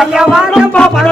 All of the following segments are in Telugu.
అయ్యవాళ్ళ పాపలు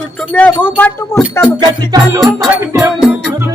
చుట్టూ మేము పట్టుకుంటాం. గట్టి కళ్ళు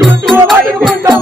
చుట్టూ పట్టుకుంటాం.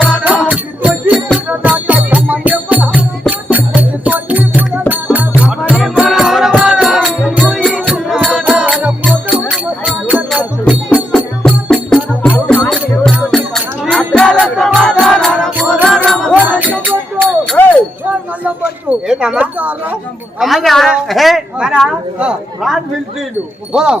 పోదాం.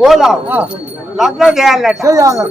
పోదాం. లగ్నం చేయాలట. చేయాలి.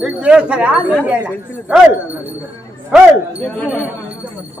నీకు చేస్తారా? నేను చేయాలి!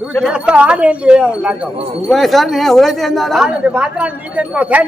నువ్వు చేస్తావా? నేను లగ్నం. నేను ఎవరైతే మాత్రం నీకెక్కువ వస్తాయి?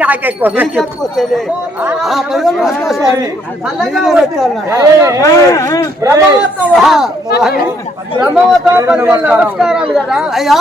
వస్తాయి. నమస్కారాలు కదా. అయ్యా!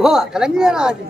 ఓ. కాటారెడ్డి.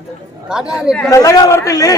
చల్లగా పడుతుంది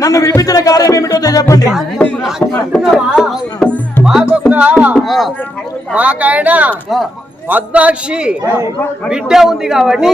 నన్ను విడిపించిన కార్యం ఏమిటో చెప్పండి మాకొక్క మాకాయన పద్మాక్షి బిడ్డ ఉంది కాబట్టి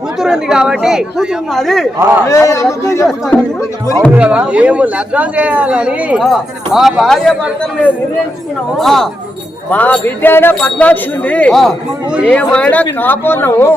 కూతురు ఉంది కాబట్టి కూర్చున్నది. మేము లగ్నం చేయాలని మా భార్య భర్తలు మేము నిర్ణయించుకున్నాము మా బిడ్డ అయినా పద్మాక్షి ఉంది మేమైనా కాపోన్నాము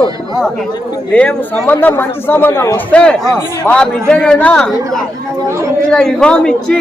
మేము సంబంధం మంచి సంబంధం వస్తే మా బిడ్డనైనా ఇవ్వం ఇచ్చి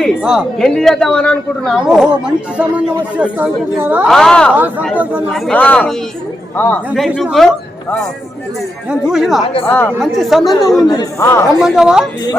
పెళ్ళి చేద్దామని అనుకుంటున్నాము. మంచి సంబంధం వచ్చేస్తా. నేను చూసిన. మంచి సంబంధం ఉంది. రమ్మంటావా?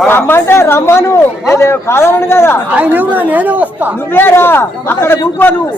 రమ్మంటే రమ్మను. నేను కాదనను కదా. ఆయన ఎవరు? నేనే నువ్వేరా? అక్కడ నువ్వు.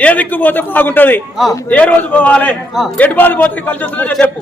ఏ దిక్కు పోతే బాగుంటది? ఏ రోజు పోవాలి? ఎటు బాధ పోతే కలిసి వస్తుందో చెప్పు.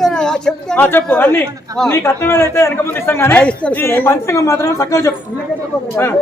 చెప్పు అన్ని. నీకు అర్థం ఏదైతే వెనక ముందు ఇస్తాం కానీ ఈ పంచంగం మాత్రం చక్కగా చెప్పు.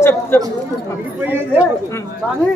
చెప్పు చెప్పు. స్వామి,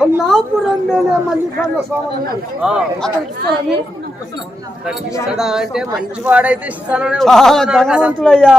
కొల్లాపురం మేలే మల్లికార్జున స్వామి ఉన్నాడు. అతనికి ఇస్తారని? ఇస్తాడా అంటే మంచివాడైతే ఇస్తాననే చాలా ధనవంతుడయ్యా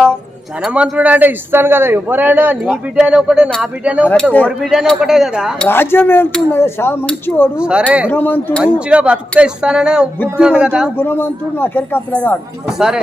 ధనవంతుడు అంటే ఇస్తాను కదా ఎవరైనా నీ బిడ్డ అయినా ఒకటే నా బిడ్డ అయినా ఒకటే ఎవరి బిడ్డ అయినా ఒకటే కదా. రాజ్యం వెళ్తున్నాయి చాలా మంచివాడు సరే గుణవంతుడు మంచిగా బతుకుతే ఇస్తాననే ఒప్పుకుంటున్నాను కదా. గుణవంతుడు నా కెరక సరే.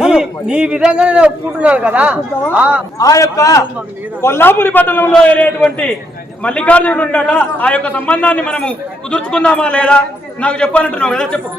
నీ నీ విధంగా నేను ఒప్పుకుంటున్నాను కదా. ఆ, యొక్క కొల్లాపురి పట్టణంలో వెళ్ళేటువంటి మల్లికార్జునుడు ఉండట ఆ యొక్క సంబంధాన్ని మనము కుదుర్చుకుందామా లేదా? నాకు చెప్పాలంటున్నావు కదా చెప్పు.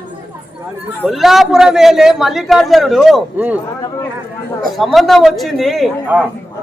కొల్లాపురం వేలే మల్లికార్జునుడు. సంబంధం వచ్చింది.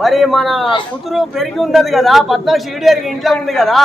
మరి మన కూతురు పెరిగి ఉన్నది కదా పద్మాక్షి ఈడేరికి ఇంట్లో ఉంది కదా.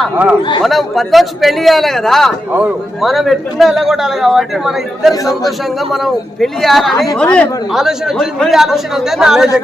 మనం పద్మాక్షి పెళ్ళి చేయాలి కదా. మనం ఎట్లున్నా వెళ్ళగొట్టాలి కాబట్టి మన ఇద్దరు సంతోషంగా మనం పెళ్ళి చేయాలని ఆలోచన వచ్చింది. ఆలోచన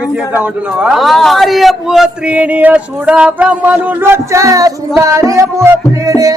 ఆర్య పుత్రిని చూడా బ్రహ్మణులు వచ్చే పుత్రిని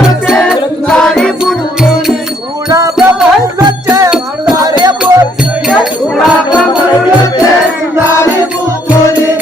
వచ్చే సుందరి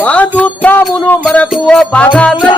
పుత్రిని మనకు బాగాలు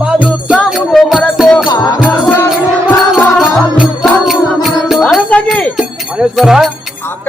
పాదుతామును మనకు మనసకి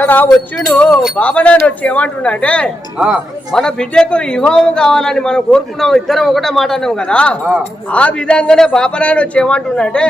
అక్కడ వచ్చిండు బాబానాయన వచ్చి ఏమంటుండే ఆ, మన బిడ్డకు వివాహం కావాలని మనం కోరుకున్నాం ఇద్దరం ఒకటే మాట అన్నాం కదా. ఆ. విధంగానే బాబానాయన వచ్చి ఏమంటుండే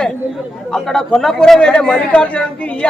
అక్కడ కొల్లాపురం వెళ్ళే మల్లికార్జునకి ఈ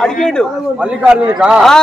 అడిగిండు. ఆ.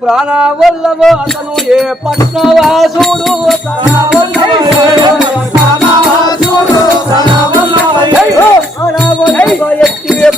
ప్రాణవల్లభో అతను ఏ పట్నవాసుడు?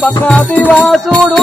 పట్నాదివాసుడు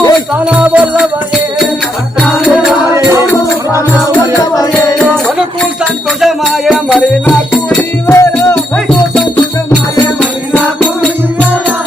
మనకు సంతోషమాయ మరి నాకు నీవేరా. మనకు సంతోషమాయ మరి నాకు నీవేరా.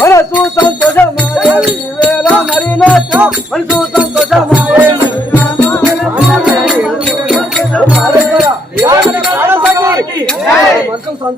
మనసు సంతోషమాయ నీవేరా మరి నాకు మనసు సంతోషమాయ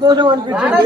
సంతోషం అనిపించింది.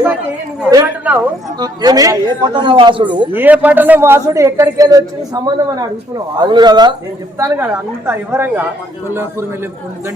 ఏ పట్టణ వాసుడు? ఏ పట్టణం వాసుడు ఎక్కడికి వెళ్ళి వచ్చిన సంబంధం అని అడుగుతున్నావా? అవును కదా. నేను చెప్తాను కదా అంత వివరంగా.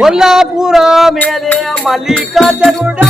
కొల్లాపుర మేలే మల్లికార్జునుడు.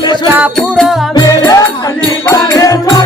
కొల్లాపుర మేలే దండి మల్లాడమ్మ.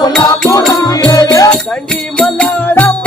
కొల్లాపుర మేలే మల్లికార్జునుడమ్మ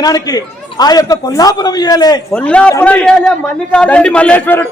జనానికి ఆ యొక్క కొల్లాపురం ఇయ్యలే కొల్లాపురం మల్లికార్జున దండి మల్లేశ్వరుడు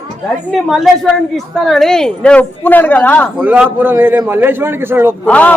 మల్లేశ్వరానికి ఇస్తానని నేను ఒప్పుకున్నాను కదా కొల్లాపురం వేరే మల్లేశ్వరునికి?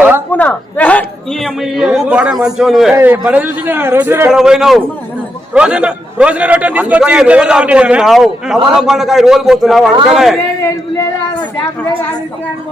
ఒప్పుకున్నా ఈ బడ చూసిన రోజున పోయినావు రోజున తీసుకొచ్చి రోజు పోతున్నావు రోజు అందుకనే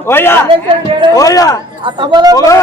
ఓయ్యా! ఓయ్యా! ఆ తమలో ఆ,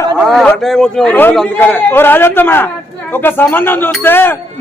అటే పోతున్నావు రోజు అందుకనే. ఓ రాజంతమ్మా ఒక సంబంధం చూస్తే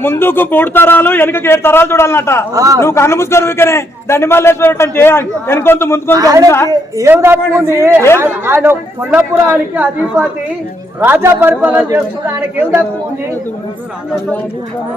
ముందుకు మూడు తరాలు వెనుకకి ఏడు తరాలు చూడాలన్నట. నువ్వు కన్ను ముసుకొని వీకనే దండి అంటే వెనుకొంత ముందుకొంత ఆయనకి ఏం తప్పుంది ఆయన- కొల్లాపురానికి అధిపతి రాజా పరిపాలన చేస్తున్నాడు ఆయనకి ఏం తప్పు ఉంది?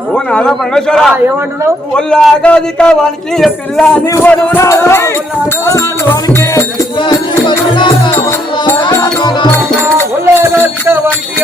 ఓ నాలా పరమేశ్వర ఆ, ఏమంటున్నావు? పిల్లాని వరుణాలు ఒల్లాగాదిక వానికి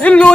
ఇల్లు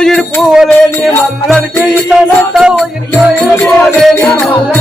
మల్లనికి ఇతనతో ఇల్లు ఇడుపులేని మల్లనికి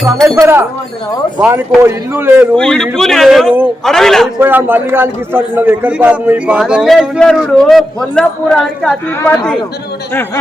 ప్రాణేశ్వర వానికి ఓ ఇల్లు లేదు ఇడుపు లేదు, ఆ మల్లిగానికి ఇస్తాడు ఎక్కడ పాపం ఈ కొల్లాపురానికి అధిపతి.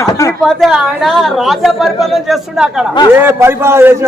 అధిపతి ఆయన రాజా పరిపాలన చేస్తుండే అక్కడ. ఏ పరిపాలన చేసిన.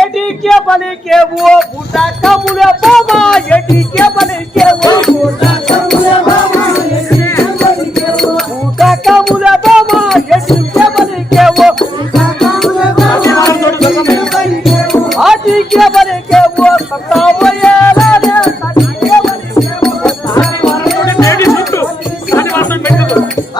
ఏటికే పుటకముల బాబా ఏటికే ఆటికే పలికేవో సత్తావయ్యాలనే సటికే పలికేవో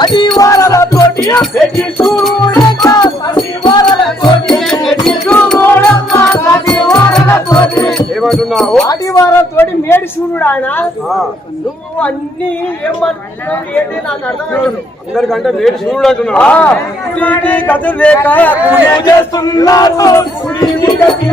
అది వారల తోటి పెట్టి చూడక ఏమంటున్నావు ఆది వారం తోటి మేడి సూర్యుడు ఆయన నువ్వు అన్ని ఏమంటున్నావు ఏంటి నాకు అర్థమైంది అందరికంటే నేను చూడు గతి లేక చేస్తున్నారు కూలీకి గతి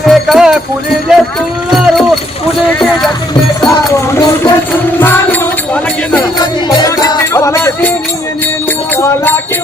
లేక కూలీ చేస్తున్నారు కూలీకి గతి లేక చేస్తున్నారు నేను వాళ్ళకి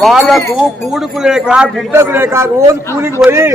వాళ్ళకు కూడుకు లేక బిడ్డకు లేక రోజు కూలికి పోయి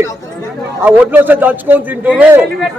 ఆ ఒడ్లు వస్తే దచ్చుకొని తింటారు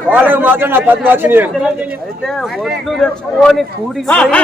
వాళ్ళకి మాత్రం నా పద్మాక్షిని అయితే ఒడ్లు తెచ్చుకొని కూడికి పోయి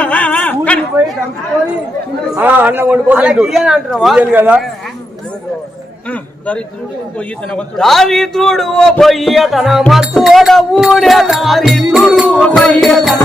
కూడికి పోయి దంచుకొని తింటారు. ఆ, అన్నం వండుకొని కదా. దరిద్రుడు పొయ్య తన మంతోడ ఊడే దారిద్రుడు పొయ్య తన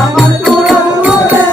ఊడే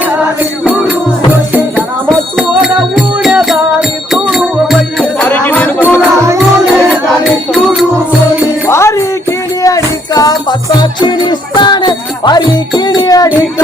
పత్తాక్షినిస్తానే వారికి అడిక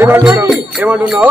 ఏమంటున్నావు? ఏమంటున్నావు?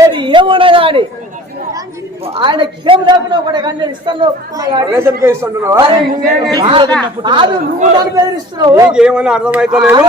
ఏది ఏమన్నా గాని ఆయన ఏం లేకుండా ఒకటి కానీ నేను ఇస్తాను. నువ్వు నన్ను బెదిరిస్తున్నావు నీకు ఏమన్నా అర్థమైతలేదు?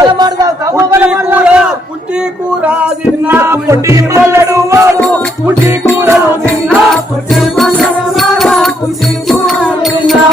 పుట్టి కూర కూర తిన్నా పుట్టి మల్లడు వాడు. పుట్టి కూరలు తిన్నా పుట్టి మల్లడు వాడు. పుట్టి కూరలు తిన్నా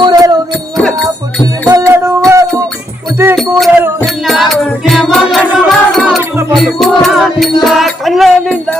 కూరలు తిన్నా, పుట్టి మల్లడు వాడు, పుట్టి కూరలు తిన్నా, పుట్టి మల్లడు వాడు, పుట్టి కూరలు తిన్నా. కళ్ళ నిండా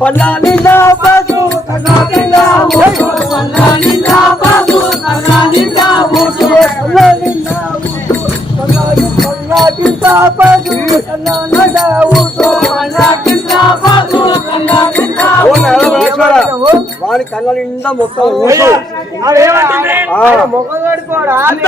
పళ్ళ నిండా బాసు, కళ్ళ నిండా పళ్ళ నిండా బాసు, కళ్ళ నిండా ఊసు, కళ్ళ నిండా ఊసు, కళ్ళ నిండా నిండా బాసు,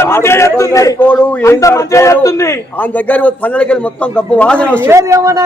మంచిగా కడుకోడు. చెప్తుంది. ఆయన దగ్గర పనులకి మొత్తం గబ్బు వాసన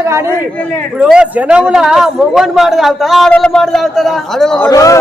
గానీ ఇప్పుడు జనముల మొగోని మాట తాగుతారా? ఆడోళ్ళ మాట తాగుతారా.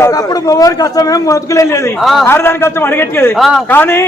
ఒకప్పుడు మొగోడి కష్టం ఏం మొతుకులేదు ఆడదాని కష్టం అడిగెట్టేది. ఆ. కానీ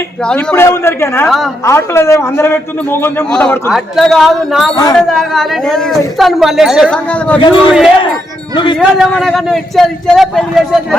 ఇప్పుడే ఉంది ఎరికేనా ఆటలో అందరం వ్యక్తుంది మొగొందే మూత పడుతుంది అట్లా కాదు నా మాట తాగాలి నేను ఇస్తాను మళ్ళీ నువ్వు ఏదేమన్నా కానీ నువ్వు ఇచ్చేది ఇచ్చేదే పెళ్ళి చేసేది.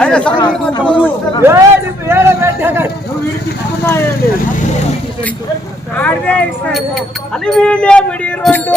అని వీళ్ళే విడి రెండు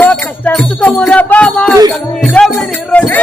కష్టములే బాబా. వీళ్ళే విడి రెండు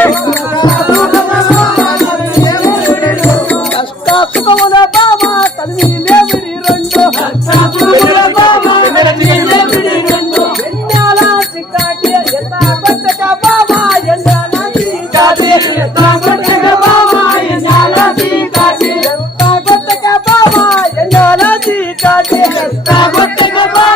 కష్టములే బాబా.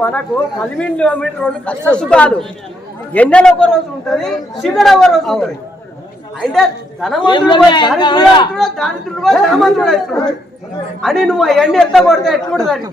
మనకు పదిహేను కిలోమీటర్ రెండు కష్ట సుఖాలు. ఎన్నెల ఒక రోజు ఉంటది శిఖర ఒక రోజు ఉంటది. అంటే ధనవంతుడు దారిద్రుడు దారిద్రుడు ధనవంతుడు. అని నువ్వు ఎండ ఎత్త కొడితే ఎట్లుంటది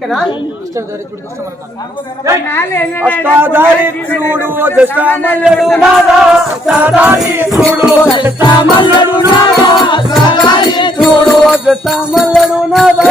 దశామల్లుడు నాదా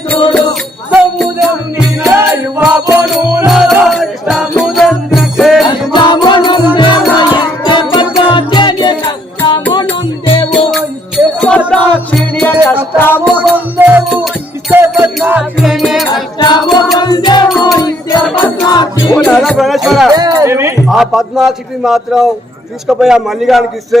ఆ పద్మాక్షికి మాత్రం తీసుకుపోయి ఆ మల్లిగానికి ఇస్తే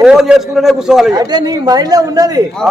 రోజు చేసుకుంటూనే కూర్చోవాలి. అంటే నీ మైండ్లో ఉన్నది. ఆ.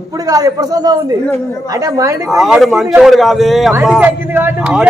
ఇప్పుడు కాదు ఎప్పుడు సొంతం ఉంది? అంటే మైండ్ ఆడు మంచోడు కాదే. మంచోడు.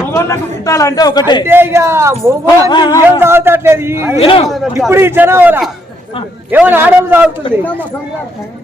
మొగోళ్ళకు పుట్టాలంటే ఒకటే. అంటే ఇక మొగోళ్ళు ఏం తాగుతట్లేదు ఈ- ఇప్పుడు ఈ జనాభా ఏమైనా ఆడలు తాగుతుంది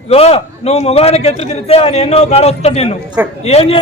ఇగో నువ్వు మొగానికి ఎత్తు తిరిగితే ఆయన ఎన్నో కాడ వస్తాడు నేను ఏం చే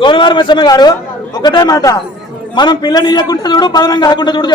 గోనవారి మత్స్యమ్మ గారు ఒకటే మాట. మనం పిల్లని ఇవ్వకుండా చూడు పదనం కాకుండా చూడు?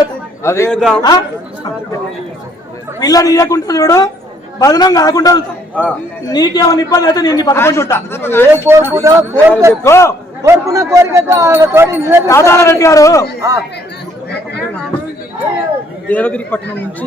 పిల్లని ఇవ్వకుండా చూడు బదనం కాకుండా. నీకేమైనా ఇబ్బంది అయితే నేను పక్కన చుట్టా కోరుకున్న కోరిక గారు. దేవగిరి పట్టణం నుంచి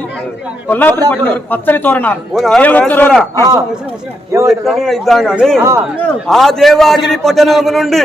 కొల్లాపురి పట్టణం వరకు పచ్చని తోరణాలు. ఇద్దాం కానీ ఆ. దేవాగిరి పట్టణం నుండి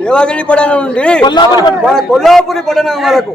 దేవాగిరి పట్టణం నుండి కొల్లాపురి పట్టణం. మన కొల్లాపురి పట్టణం వరకు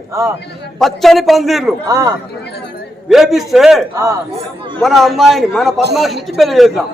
పచ్చని పందిర్లు. వేపిస్తే మన అమ్మాయిని మన పద్మాక్షి ఇచ్చి పెళ్ళి చేద్దాం.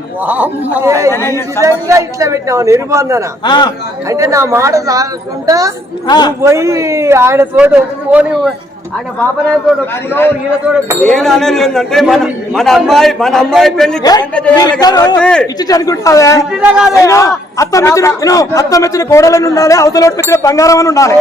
విధంగా ఇట్లా పెట్టినావు నిబంధన ఆ, అంటే నా మాట సాగకుండా నువ్వు పోయి ఆయన తోట ఒప్పుకొని ఆయన బాబనాయన తోట ఒప్పుకున్నావు ఈయన తోట నేను అనేది ఏంటంటే మన మన అమ్మాయి మన అమ్మాయి పెళ్ళి ఘనంగా చేయాలి మీరిద్దరు కాబట్టి ఇచ్చి అనుకుంటావే ఇచ్చినా కాదే. అయినా అత్త మెచ్చిన నేను అత్త మెచ్చిన కోడలని ఉండాలి అవతల మెచ్చిన బంగారం అని ఉండాలి.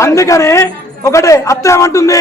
అందుకని ఒకటే అత్త ఏమంటుంది?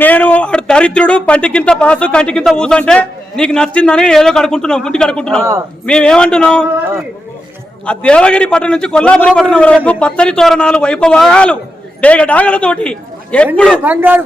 నేను దరిద్రుడు పంటికింత పాసు కంటికింత ఊసు అంటే నీకు నచ్చిందని ఏదో కడుకుంటున్నాం గుంటి కడుకుంటున్నాం మేమేమంటున్నాం? ఆ దేవగిరి పట్టణం నుంచి కొల్లాపురి పట్టణం వరకు పచ్చని తోరణాలు వైభవాలు డేగ డాగలతోటి ఎప్పుడు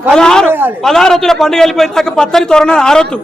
పదహారు పదహారొత్తుల పండుగ వెళ్ళిపోయిన దాకా పచ్చని తోరణాలు ఆరొద్దు.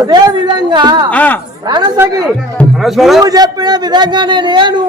అదే విధంగా నువ్వు చెప్పిన విధంగానే నేను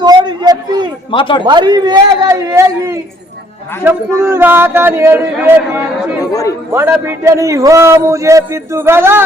తోడు చెప్పి మాట్లాడు. మరి వేగ వేగి చెప్పులు కాక నేడు మన బిడ్డని హోము చేపిద్దు కదా.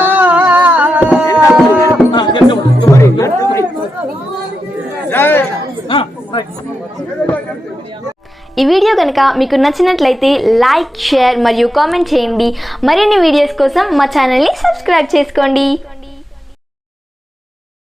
ఈ వీడియో కనుక మీకు నచ్చినట్లయితే లైక్ షేర్ మరియు కామెంట్ చేయండి. మరిన్ని వీడియోస్ కోసం మా ఛానల్ని సబ్స్క్రైబ్ చేసుకోండి.